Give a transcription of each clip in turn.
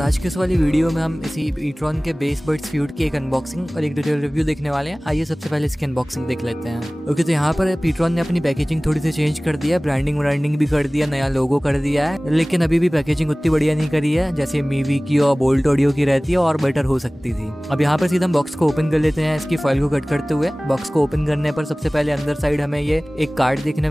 और आज के इस वाली वीडियो में हम इसी ईट्रॉन के बेस बर्ड्स फ्यूड की एक अनबॉक्सिंग और एक डिटेल रिव्यू देखने वाले हैं। आइए सबसे पहले इसकी अनबॉक्सिंग देख लेते हैं। ओके तो यहाँ पर पीट्रॉन ने अपनी पैकेजिंग थोड़ी सी चेंज कर दिया ब्रांडिंग व्रांडिंग भी कर दिया, नया लोगो कर दिया है। लेकिन अभी भी पैकेजिंग उतनी बढ़िया नहीं करी है, जैसे मीवी की और बोल्ट ऑडियो की रहती है और बेटर हो सकती थी। अब यहाँ पर सीधा हम बॉक्स को ओपन कर लेते हैं इसकी फ़ाइल को कट करते हुए। बॉक्स को ओपन करने पर सबसे पहले अंदर साइड हमें ये एक कार्ड देखने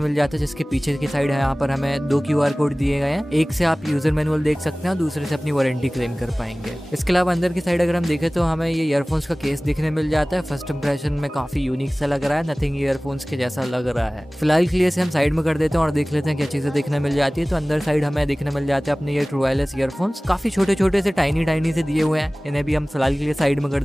मिल जाता है, जिसके पीछे की साइड है। यहाँ पर हमें दो QR कोड दिए गए हैं। एक से आप यूज़र मैनुअल देख सकते हैं दूसरे से अपनी वारंटी क्लेम कर पाएँगे। इसके अलावा अंदर की साइड अगर हम देखें तो हमें ये ईयरफोन्स का केस देखने मिल जाता है। फ़र्स्ट इंप्रेशन में काफ़ी यूनिक सा लग रहा है। नथिंग ईयरफोन्स के जैसा लग रहा है। फ़िलहाल के लिए हम साइड में कर देते हैं और देख लेते हैं क्या चीज़ें देखने मिल जाती है। तो अंदर साइड हमें देखने मिल जाते हैं अपने ये ट्रू वायरलेस ईयरफोन्स काफ़ी छोटे छोटे से टाइनी टाइनी से दिए हुए हैं। इन्हें भी हम फ़िलहाल के लिए साइड में कर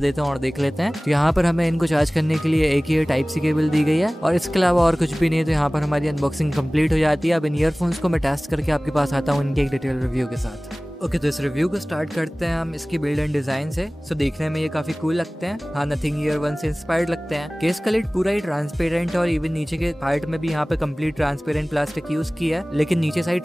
देते हैं और देख लेते हैं। तो यहाँ पर हमें इनको चार्ज करने के लिए एक ही टाइप सी केबल दी गई है। और इसके अलावा और कुछ भी नहीं तो यहाँ पर हमारी अनबॉक्सिंग कंप्लीट हो जाती है। अब इन ईयरफोन्स को मैं टेस्ट करके आपके पास आता हूँ इनके एक डिटेल रिव्यू के साथ। ओके okay, तो इस रिव्यू को स्टार्ट करते हैं हम इसकी बिल्ड एंड डिज़ाइन से। सो देखने में ये काफ़ी कूल लगते हैं। हाँ नथिंग ईयर वन से इंस्पायर्ड लगते हैं। केस का पूरा ही ट्रांसपेरेंट और इवन नीचे के पार्ट में भी यहाँ पे कंप्लीट ट्रांसपेरेंट प्लास्टिक यूज़ किया है। लेकिन नीचे साइड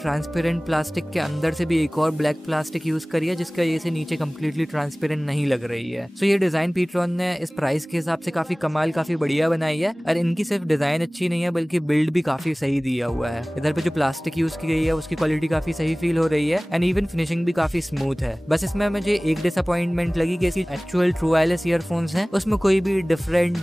ट्रांसपेरेंट प्लास्टिक के अंदर से भी एक और ब्लैक प्लास्टिक यूज़ करी है जिसका वजह से नीचे कम्प्लीटली ट्रांसपेरेंट नहीं लग रही है। सो so, ये डिज़ाइन पीट्रॉन ने इस प्राइस के हिसाब से काफ़ी कमाल काफ़ी बढ़िया बनाई है। और इनकी सिर्फ़ डिज़ाइन अच्छी नहीं है बल्कि बिल्ड भी काफ़ी सही दिया हुआ है। इधर पे जो प्लास्टिक यूज़ की गई है उसकी क्वालिटी काफ़ी सही फील हो रही है। एंड इवन फिनिशिंग भी काफ़ी स्मूथ है। बस इसमें मुझे एक डिसअपॉइंटमेंट लगी कि इसकी एक्चुअल ट्रू वायरलेस ईयरफोन्स हैं, उसमें कोई भी डिफरेंट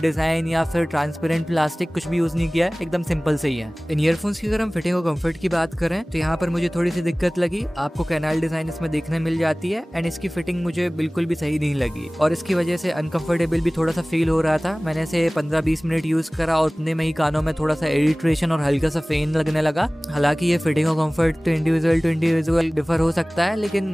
डिज़ाइन या फिर ट्रांसपेरेंट प्लास्टिक कुछ भी यूज़ नहीं किया है, एकदम सिंपल सही है इन ईयरफोन्स की अगर हम फिटिंग और कंफर्ट की बात करें तो यहाँ पर मुझे थोड़ी सी दिक्कत लगी। आपको कैनाल डिज़ाइन इसमें देखने मिल जाती है एंड इसकी फिटिंग मुझे बिल्कुल भी सही नहीं लगी। और इसकी वजह से अनकंफर्टेबल भी थोड़ा सा फील हो रहा था। मैंने इसे पंद्रह बीस मिनट यूज़ करा और उतने में ही कानों में थोड़ा सा एडिट्रेशन और हल्का सा फेन लगने लगा। हालाँकि ये फिटिंग और कंफर्ट तो इंडिविजुअल टू इंडिविजुअल डिफर हो सकता है लेकिन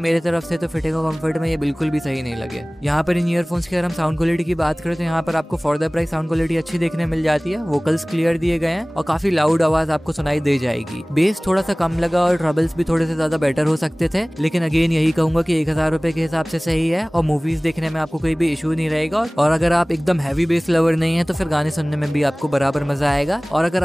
मेरे तरफ़ से तो फिटिंग और कंफर्ट में ये बिल्कुल भी सही नहीं लगे। यहाँ पर इन ईयरफोन्स की अगर हम साउंड क्वालिटी की बात करें तो यहाँ पर आपको for the price sound quality अच्छी देखने मिल जाती है। वोकल्स क्लियर दिए गए हैं और काफ़ी लाउड आवाज़ आपको सुनाई दे जाएगी। बेस थोड़ा सा कम लगा और ट्रबल्स भी थोड़े से ज़्यादा बेटर हो सकते थे, लेकिन अगेन यही कहूँगा कि एक हज़ार रुपए के हिसाब से सही है और मूवीज़ देखने में आपको कोई भी इशू नहीं रहेगा। और अगर आप एकदम हैवी बेस लवर नहीं है तो फिर गाने सुनने में भी आपको बराबर मज़ा आएगा। और अगर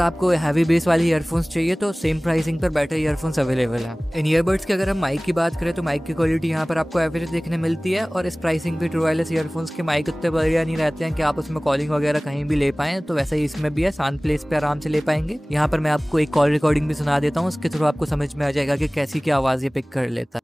आपको हैवी बेस वाली ईयरफोन्स चाहिए तो सेम प्राइसिंग पर बेटर ईयरफोन्स अवेलेबल है। इन ईयरबड्स की अगर हम माइक की बात करें तो माइक की क्वालिटी यहाँ पर आपको एवरेज देखने मिलती है और इस प्राइसिंग पे ट्रू वायरलेस ईयरफोन्स के माइक उतने बढ़िया नहीं रहते हैं कि आप उसमें कॉलिंग वगैरह कहीं भी ले पाए तो वैसा ही इसमें भी है शांत प्लेस पे आराम से ले पाएँगे। यहाँ पर मैं आपको एक कॉल रिकॉर्डिंग भी सुना देता हूँ, उसके थ्रू आपको समझ में आ जाएगा कि कैसी क्या आवाज़ ये पिक कर लेता है।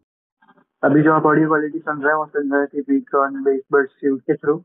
अभी जो आप ऑडियो क्वालिटी सुन रहे हैं, वो सुन रहे थे बीट्रॉन बेसबर्ड स्यूट के थ्रू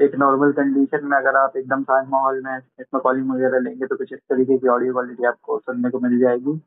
एक नॉर्मल कंडीशन में अगर आप एकदम शांत माहौल में इसमें कॉलिंग वगैरह लेंगे तो कुछ इस तरीके की ऑडियो क्वालिटी आपको सुनने को मिल जाएगी।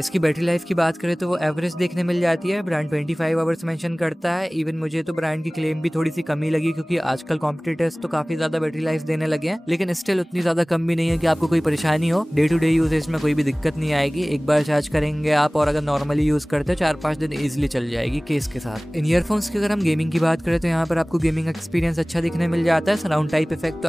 इसकी बैटरी लाइफ की बात करें तो वो एवरेज देखने मिल जाती है। ब्रांड 25 फाइव आवर्स मैंशन करता है। इवन मुझे तो ब्रांड की क्लेम भी थोड़ी सी कमी लगी क्योंकि आजकल कॉम्पिटिटर्स तो काफ़ी ज़्यादा बैटरी लाइफ देने लगे हैं। लेकिन स्टिल उतनी ज़्यादा कम भी नहीं है कि आपको कोई परेशानी हो। डे टू डे यूजेज में कोई भी दिक्कत नहीं आएगी। एक बार चार्ज करेंगे आप और अगर नॉर्मली यूज़ करते हो चार पाँच दिन इजिली चल जाएगी केस के साथ। इन ईयरफोन्स की अगर हम गेमिंग की बात करें तो यहाँ पर आपको गेमिंग एक्सपीरियंस अच्छा दिखने मिल जाता है। सराउंड टाइप इफ़ेक्ट तो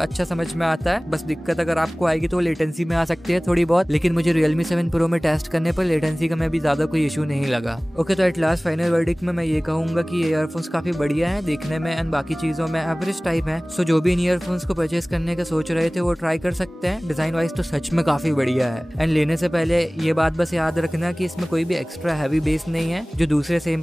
अच्छा समझ में आता है। बस दिक्कत अगर आपको आएगी तो लेटेंसी में आ सकती है थोड़ी बहुत। लेकिन मुझे रियलमी सेवन प्रो में टेस्ट करने पर लेटेंसी का मैं भी ज़्यादा कोई इशू नहीं लगा। ओके तो एट लास्ट फाइनल वर्डिक में मैं ये कहूँगा कि ये ईयरफोन्स काफ़ी बढ़िया है, देखने में एंड बाकी चीज़ों में एवरेज टाइप है। सो जो भी इन ईयरफोन्स को परचेज करने का सोच रहे थे, वो ट्राई कर सकते हैं। डिज़ाइन वाइज तो सच में काफ़ी बढ़िया है। एंड लेने से पहले ये बात बस याद रखना कि इसमें कोई भी एक्स्ट्रा हैवी बेस नहीं है, जो दूसरे सेम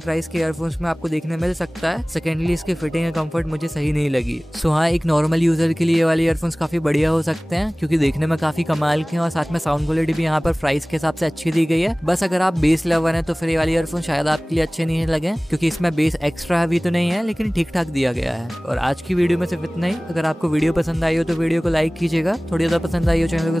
प्राइस के ईयरफोन्स में आपको देखने मिल सकता है। सेकेंडली इसकी फिटिंग एंड कंफर्ट मुझे सही नहीं लगी। सो हाँ एक नॉर्मल यूज़र के लिए वाले ईयरफोन्स काफ़ी बढ़िया हो सकते हैं, क्योंकि देखने में काफ़ी कमाल के और साथ में साउंड क्वालिटी भी यहाँ पर प्राइस के हिसाब से अच्छी दी गई है। बस अगर आप बेस लवर हैं तो फिर ये वाले ईयरफोन शायद आपके लिए अच्छे नहीं लगे, क्योंकि इसमें बेस एक्स्ट्रा हैवी तो नहीं है, लेकिन ठीक ठाक दिया गया है। और आज की वीडियो में सिर्फ़ इतना ही। अगर आपको वीडियो पसंद आई हो तो वीडियो को लाइक कीजिएगा। थोड़ी ज़्यादा पसंद आई हो, चैनल को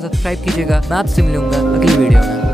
सब्सक्राइब कीजिएगा। मैं आपसे मिलूँगा अगली वीडियो में।